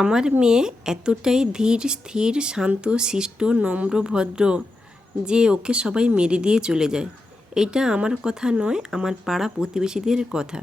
আমার মেয়ে এতটাই ধীর, স্থির, শান্ত, শিষ্ট, নম্র, ভদ্র যে ওকে সবাই মেরে দিয়ে চলে যায়। এটা আমার কথা নয়, আমার পাড়া প্রতিবেশীদের কথা।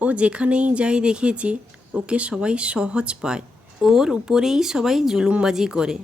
ও যেখানেই যাই দেখেছি, ওকে সবাই সহজ পায়। ওর উপরেই সবাই জুলুমবাজি করে।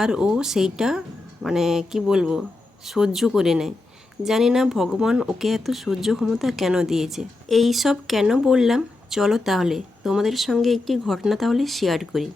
আর ও সেইটা মানে কি বলব, সহ্য করে নেয়। জানি না ভগবান ওকে এত সহ্য ক্ষমতা কেন দিয়েছে। এই সব কেন বললাম? চলো তাহলে, তোমাদের সঙ্গে একটি ঘটনা তাহলে শেয়ার করি।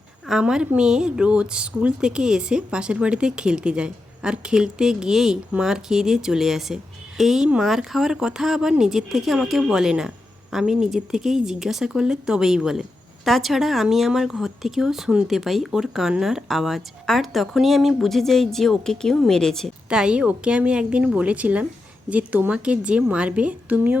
আমার মেয়ে রোজ স্কুল থেকে এসে পাশের বাড়িতে খেলতে যায় আর খেলতে গিয়েই মার খেয়ে দিয়ে চলে আসে। এই মার খাওয়ার কথা আবার নিজের থেকে আমাকে বলে না। আমি নিজের থেকেই জিজ্ঞাসা করলে তবেই বলে। তাছাড়া আমি আমার ঘর থেকেও শুনতে পাই ওর কান্নার আওয়াজ। আর তখনই আমি বুঝে যাই যে ওকে কেউ মেরেছে। তাই ওকে আমি একদিন বলেছিলাম যে, তোমাকে যে মারবে, তুমিও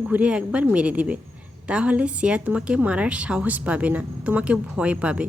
ঘুরে একবার মেরে দিবে। তাহলে সে আর তোমাকে মারার সাহস পাবে না, তোমাকে ভয় পাবে।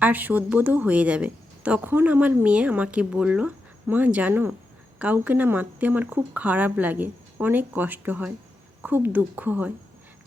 আর শোধবোধও হয়ে যাবে। তখন আমার মেয়ে আমাকে বলল, মা, জানো, কাউকে না মারতে আমার খুব খারাপ লাগে, অনেক কষ্ট হয়, খুব দুঃখ হয়।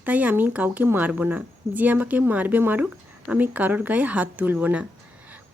তাই আমি কাউকে মারবো না। যে আমাকে মারবে মারুক, আমি কারোর গায়ে হাত তুলব না।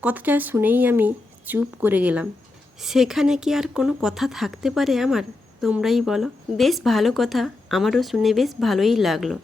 কথাটা শুনেই আমি চুপ করে গেলাম। সেখানে কি আর কোনো কথা থাকতে পারে আমার? তোমরাই বলো। বেশ ভালো কথা। আমারও শুনে বেশ ভালোই লাগল।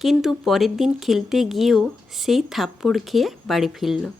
কিন্তু পরের দিন খেলতে গিয়েও সেই থাপ্পড় খেয়ে বাড়ি ফিরল।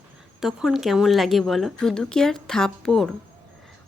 তখন কেমন লাগে বলো? শুধু কি আর থাপ্পড়?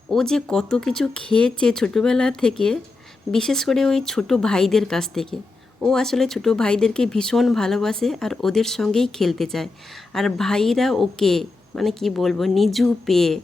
ও যে কত কিছু খেয়েছে ছোটোবেলা থেকে, বিশেষ করে ওই ছোট ভাইদের কাছ থেকে। ও আসলে ছোট ভাইদেরকে ভীষণ ভালোবাসে আর ওদের সঙ্গেই খেলতে চায়। আর ভাইরা ওকে মানে কি বলব নিজু পেয়ে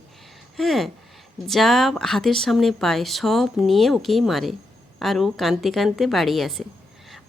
হ্যাঁ যা হাতের সামনে পায়, সব নিয়ে ওকেই মারে। আর ও কাঁদতে কাঁদতে বাড়ি আসে।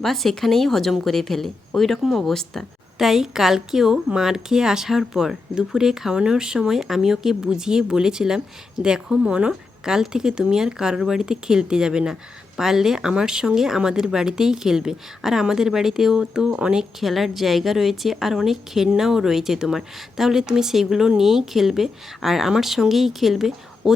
বা সেখানেই হজম করে ফেলে। ওই রকম অবস্থা। তাই কালকেও মার খেয়ে আসার পর দুপুরে খাওয়ানোর সময় আমি ওকে বুঝিয়ে বলেছিলাম, দেখো মনো, কাল থেকে তুমি আর কারোর বাড়িতে খেলতে যাবে না। পারলে আমার সঙ্গে আমাদের বাড়িতেই খেলবে। আর আমাদের বাড়িতেও তো অনেক খেলার জায়গা রয়েছে আর অনেক খেলনাও রয়েছে তোমার। তাহলে তুমি সেইগুলো নিয়েই খেলবে আর আমার সঙ্গেই খেলবে। ও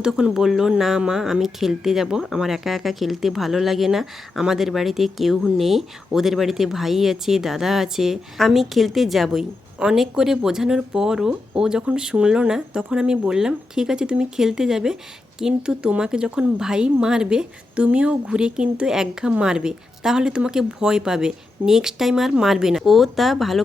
তখন বলল, না মা, আমি খেলতে যাব। আমার একা একা খেলতে ভালো লাগে না। আমাদের বাড়িতে কেউ নেই। ওদের বাড়িতে ভাই আছে, দাদা আছে। আমি খেলতে যাবই। অনেক করে বোঝানোর পরও ও যখন শুনলো না, তখন আমি বললাম, ঠিক আছে, তুমি খেলতে যাবে। কিন্তু তোমাকে যখন ভাই মারবে, তুমিও ঘুরে কিন্তু এক ঘা মারবে। তাহলে তোমাকে ভয় পাবে। নেক্সট টাইম আর মারবে না। ও তা ভালো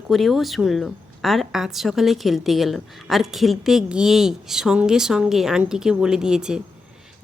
করেও শুনলো। আর আজ সকালে খেলতে গেল। আর খেলতে গিয়েই সঙ্গে সঙ্গে আন্টিকে বলে দিয়েছে,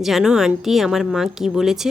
জানো আন্টি, আমার মা কি বলেছে?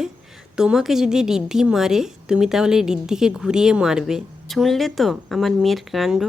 তোমাকে যদি রিদ্ধি মারে, তুমি তাহলে রিদ্ধিকে ঘুরিয়ে মারবে। শুনলে তো আমার মেয়ের কাণ্ড?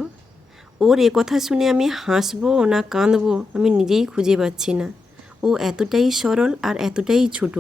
ওর এ কথা শুনে আমি হাসবো না কাঁদবো, আমি নিজেই খুঁজে পাচ্ছি না। ও এতটাই সরল আর এতটাই ছোট।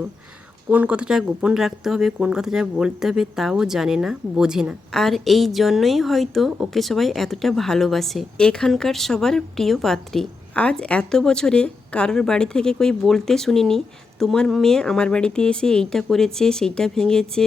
কোন কথাটা গোপন রাখতে হবে, কোন কথাটা বলতে হবে তাও জানে না, বোঝে না। আর এই জন্যই হয়তো ওকে সবাই এতটা ভালোবাসে। এখানকার সবার প্রিয় পাত্রী। আজ এত বছরে কারোর বাড়ি থেকে কই বলতে শুনিনি, তোমার মেয়ে আমার বাড়িতে এসে এইটা করেছে, সেইটা ভেঙেছে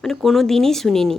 মানে কোনো দিনই শুনিনি।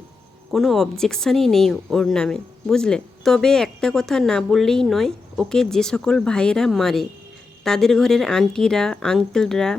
কোনো অবজেকশানই নেই ওর নামে, বুঝলে? তবে একটা কথা না বললেই নয়, ওকে যে সকল ভাইয়েরা মারে, তাদের ঘরের আন্টিরা আঙ্কেলরা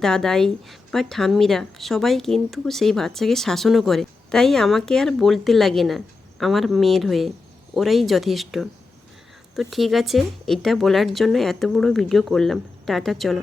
দাদাই বা ঠাম্মিরা সবাই কিন্তু সেই বাচ্চাকে শাসনও করে। তাই আমাকে আর বলতে লাগে না আমার মেয়ের হয়ে, ওরাই যথেষ্ট। তো ঠিক আছে, এটা বলার জন্য এত বড় ভিডিও করলাম। টাটা, চলো।